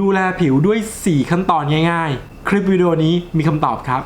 ดูแลผิวด้วย 4 ขั้นตอนง่าย ๆ คลิปวิดีโอนี้มีคำตอบครับ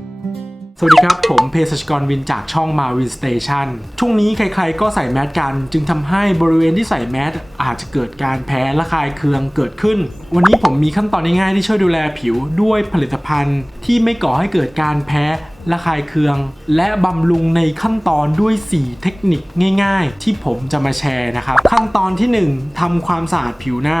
สวัสดีครับ ผมเภสัชกรวินจากช่อง Marvin Station ช่วงนี้ใครๆก็ใส่แมสกัน จึงทำให้บริเวณที่ใส่แมสอาจจะเกิดการแพ้ระคายเคืองเกิดขึ้น วันนี้ผมมีขั้นตอนง่ายๆที่ช่วยดูแลผิวด้วยผลิตภัณฑ์ ที่ไม่ก่อให้เกิดการแพ้ ระคายเคือง และบำรุงในขั้นตอนด้วย 4 เทคนิคง่าย ๆ ที่ผมจะมาแชร์นะครับ ขั้นตอนที่ 1ทำความสะอาดผิวหน้า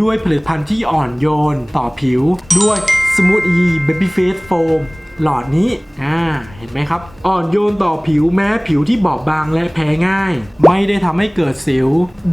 ด้วยผลิตภัณฑ์ที่อ่อนโยนต่อผิว ด้วย Smooth E Baby Face Foam หลอดนี้ อ่า เห็นไหมครับ อ่อนโยนต่อผิวแม้ผิวที่บอบบางและแพ้ง่าย ไม่ได้ทำให้เกิดสิว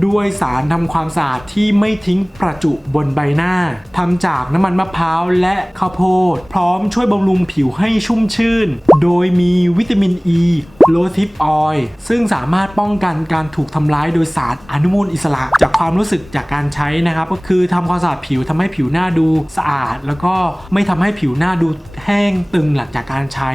ด้วยสารทำความสะอาดที่ไม่ทิ้งประจุบนใบหน้าทำจากน้ำมันมะพร้าวและข้าวโพด พร้อมช่วยบำรุงผิวให้ชุ่มชื่น โดยมีวิตามินอ e, ี โลทิปออยซึ่งสามารถป้องกันการถูกทำร้ายโดยสารอนุมูลอิสระ จากความรู้สึกจากการใช้นะครับ ก็คือทำความสะอาดผิวทำให้ผิวหน้าดูสะอาด แล้วก็ไม่ทำให้ผิวหน้าดูแห้งตึงหลังจากการใช้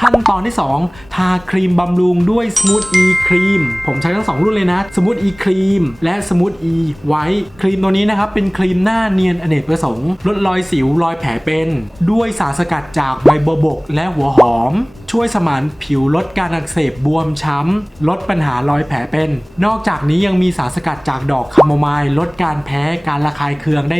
ขั้นตอนที่ 2 ทาครีมบำรุงด้วย Smooth E ครีมผมใช้ทั้ง 2 รุ่นเลยนะ Smooth E ครีมและ Smooth E ไว้ครีมตัวนี้นะครับ เป็นครีมหน้าเนียนอเนกประสงค์ ลดรอยสิวรอยแผลเป็น ด้วยสารสกัดจากใบบัวบกและหัวหอม ช่วยสมานผิวลดการอักเสบบวมช้ำ ลดปัญหารอยแผลเป็น นอกจากนี้ยังมีสารสกัดจากดอกคาโมไมล์ลดการแพ้การระคายเคืองได้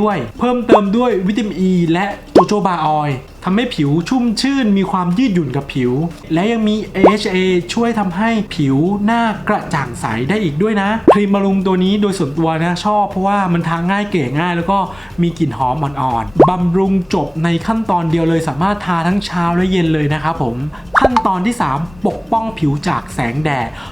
ด้วย เพิ่มเติมด้วยวิตามินอีและโจโจบาออยล์ทำให้ผิวชุ่มชื่นมีความยืดหยุ่นกับผิว และยังมี AHA ช่วยทำให้ผิวหน้ากระจ่างใสได้อีกด้วยนะ ครีมบำรุงตัวนี้โดยส่วนตัวนะชอบเพราะว่ามันทาง่ายเก๋ง่าย แล้วก็มีกลิ่นหอมอ่อนๆบำรุงจบในขั้นตอนเดียวเลยสามารถทาทั้งเช้าและเย็นเลยนะครับผมขั้นตอนที่ 3 ปกป้องผิวจากแสงแดด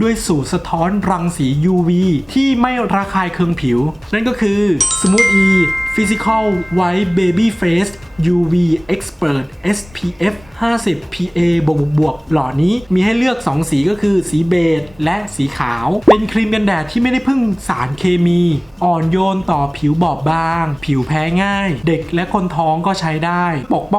ด้วยสูตรสะท้อนรังสี UV ที่ไม่ระคายเคืองผิว นั่นก็คือ Smooth E Physical White Baby Face UV Expert SPF 50 PA บวกบวกหล่อนี้มีให้เลือก 2 สีก็คือสีเบจและสีขาว เป็นครีมกันแดดที่ไม่ได้พึ่งสารเคมี อ่อนโยนต่อผิวบอบบาง ผิวแพ้ง่าย เด็กและคนท้องก็ใช้ได้ ปกป้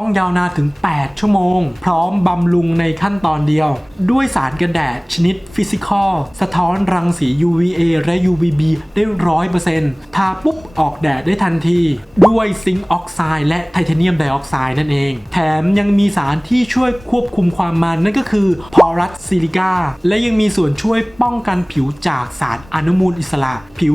องยาวนานถึง 8 ชั่วโมง พร้อมบำรุงในขั้นตอนเดียว ด้วยสารกันแดดชนิดฟิสิกอลสะท้อนรังสี UVA และ UVB ได้ร้อยเปอร์เซ็นต์ทาปุ๊บออกแดดได้ทันที ด้วยซิงค์ออกไซด์และไทเทเนียมไดออกไซด์นั่นเอง แถมยังมีสารที่ช่วยควบคุมความมันนั่นก็คือพอรัสซิลิก้าและยังมีส่วนช่วยป้องกันผิวจากสารอนุมูลอิสระ ผิว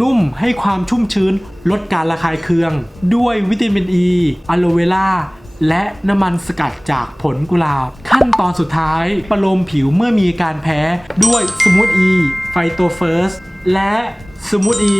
นุ่มให้ความชุ่มชื้น ลดการระคายเคือง ด้วยวิตามินอีอะโลเวล่าและน้ำมันสกัดจากผลกุหลาบ ขั้นตอนสุดท้ายประโลมผิวเมื่อมีอาการแพ้ด้วยสมูทอี Smooth E Phyto First และ Smooth E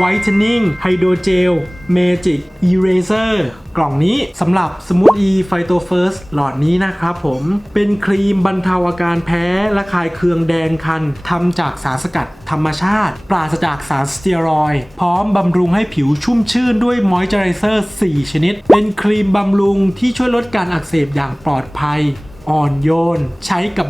Whitening Hydrogel Magic Eraser กล่องนี้สำหรับ Smooth E Phyto First หลอดนี้นะครับผมเป็นครีมบรรเทาอาการแพ้ระคายเคืองแดงคันทำจากสารสกัดธรรมชาติ ปราศจากสารสเตียรอยด์พร้อมบำรุงให้ผิวชุ่มชื่นด้วยมอยเจอไรเซอร์ 4 ชนิด เป็นครีมบำรุงที่ช่วยลดการอักเสบอย่างปลอดภัย อ่อนโยน ใช้กับ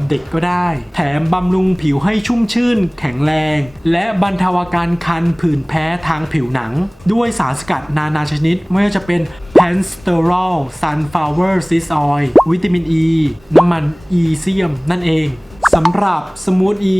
เด็กก็ได้ แถมบำรุงผิวให้ชุ่มชื่น แข็งแรง และบรรเทาอาการคันผื่นแพ้ทางผิวหนัง ด้วยสารสกัดนานาชนิดไม่ว่าจะเป็น p a n s t e r o l Sunflower Seed Oil วิตามินอ e, ีน้ำมันอีเซียมนั่นเองสำหรับ Smooth E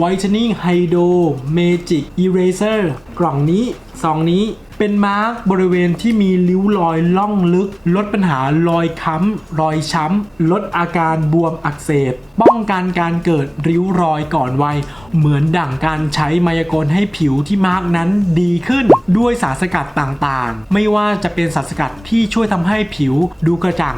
Whitening Hydro Magic Eraser กล่องนี้ ซองนี้ เป็นมาร์กบริเวณที่มีริ้วรอยล่องลึก ลดปัญหารอยค้ำรอยช้ำ ลดอาการบวมอักเสบ ป้องกันการเกิดริ้วรอยก่อนวัย เหมือนดั่งการใช้มายากลให้ผิวที่มาร์กนั้นดีขึ้น ด้วยสารสกัดต่างๆ ไม่ว่าจะเป็นสารสกัดที่ช่วยทำให้ผิวดูกระจ่าง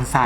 ใส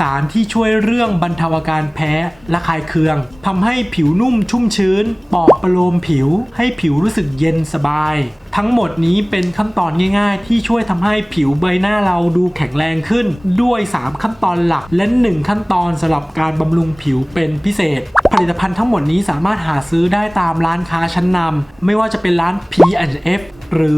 สารที่ช่วยเรื่องบรรเทาอาการแพ้ระคายเคืองทำให้ผิวนุ่มชุ่มชื้น ปลอบประโลมผิวให้ผิวรู้สึกเย็นสบาย ทั้งหมดนี้เป็นขั้นตอนง่าย ๆ ที่ช่วยทำให้ผิวใบหน้าเราดูแข็งแรงขึ้น ด้วย 3 ขั้นตอนหลักและ 1 ขั้นตอนสำหรับการบำรุงผิวเป็นพิเศษ ผลิตภัณฑ์ทั้งหมดนี้สามารถหาซื้อได้ตามร้านค้าชั้นนำไม่ว่าจะเป็นร้าน P&F หรื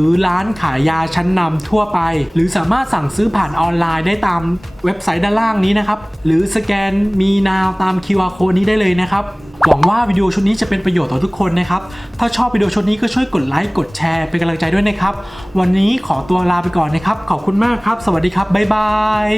อร้านขายยาชั้นนำทั่วไป หรือสามารถสั่งซื้อผ่านออนไลน์ได้ตามเว็บไซต์ด้านล่างนี้นะครับ หรือสแกนมีนาวตาม QR code นี้ได้เลยนะครับ หวังว่าวิดีโอชุดนี้จะเป็นประโยชน์ต่อทุกคนนะครับ ถ้าชอบวิดีโอชุดนี้ก็ช่วยกดไลค์กดแชร์เป็นกำลังใจด้วยนะครับ วันนี้ขอตัวลาไปก่อนนะครับ ขอบคุณมากครับ สวัสดีครับ บ๊ายบาย